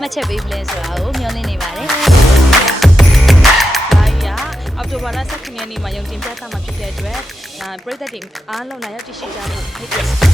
မှတ်ချက်ပေးမလဲဆိုတာကိုမျှော်လင့်နေပါတယ်ဒါကြီးကအောက်တိုဘာလ19ရက်နေ့မှာရုံတင်ပြသမှာဖြစ်တဲ့အတွက်ဒါပြည်သက်တွေအားလုံးလာရောက်ကြည့်ရှုကြဖို့ဖိတ်ခေါ်ပါတယ်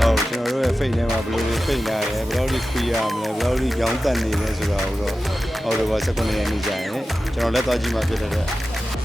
ဟုတ်ကျွန်တော်တို့ရဲ့ fake ထဲမှာဘယ်လိုတွေ fake လာတယ်ဘယ်လိုတွေ free ရမလဲဘယ်လိုတွေကြောင်းတက်နေလဲဆိုတာကိုတော့အော်တိုဘာ19ရက်နေ့ကြာရင်ကျွန်တော်လက်သွားကြည့်မှဖြစ်တဲ့အတွက်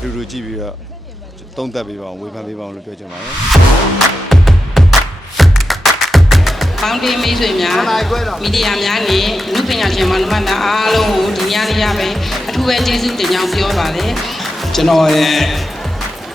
လူလူကြည့်ပြီးတော့ သုံးသပ်ပေးပါအောင်ဝေဖန်ပေးပါအောင်လို့ပြောချင်ပါတယ်ပေါင်းတင်းမိတ်ဆွေများမီဒီယာများနဲ့အမှုပညာရှင်မောင်နှမများအားလုံးကိုဒီညနေရပဲအထူးပဲကျေးဇူးတင်ကြောင်းပြောပါတယ်ကျွန်တော်ရဲ့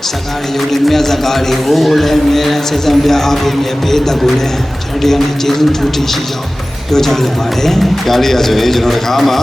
ဇာတ်ကားတွေရုပ်တင်မြတ်ဇာတ်ကားတွေကိုလည်းအမြဲတမ်းဆက်ဆံပြအားပေးနေပေးတဲ့ကိုလည်းကျွန်တော်တို့ကနေကျေးဇူးထူးတင်ရှိကြောင်းပြောကြားလိုပါတယ်ကားလေးရဆိုရင်ကျွန်တော်တခါမှ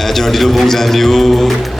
အဲကျွန်တော်ဒီလိုပုံစံမျိုး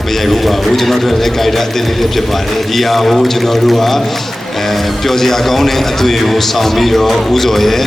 မရိုက်ဘူးပါဘူးကျွန်တော်တို့လည်း guide အသစ်လေးလေးဖြစ်ပါတယ်ဒီဟာကိုကျွန်တော်တို့ကအဲပျော်စရာကောင်းတဲ့အသွင်ကိုဆောင်ပြီးတော့ဦးစော်ရဲ့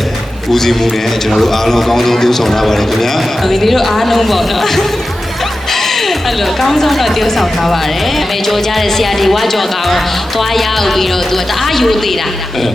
ဦးစီးမှုနဲ့ကျွန်တော်တို့အားလုံးအကောင်းဆုံးပြုဆောင်ထားပါတယ်ခင်ဗျာ။ဒီလေးတို့အားလုံးပေါ့နော်။အဲ့လိုအကောင်းဆုံးတော့ tiêu ဆောင်ထားပါတယ်အမေကြောကြတဲ့ဆရာဒီဝါကြောကောင်သွားရအောင်ပြီးတော့သူကတအားရိုးသေးတာ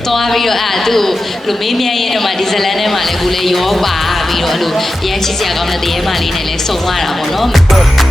သွားပြီးတော့အဲ့ဒါသူ့ကိုလိုမေးမြန်းရင်းတော့မှဒီဇလန်ထဲမှာလည်းကိုလည်းရောပါ ပြီးတော့အဲ့လိုအရင်ချစ်စရာကောင်းတဲ့တရေမလေးနဲ့လည်းစုံသွားတာပေါ့နော်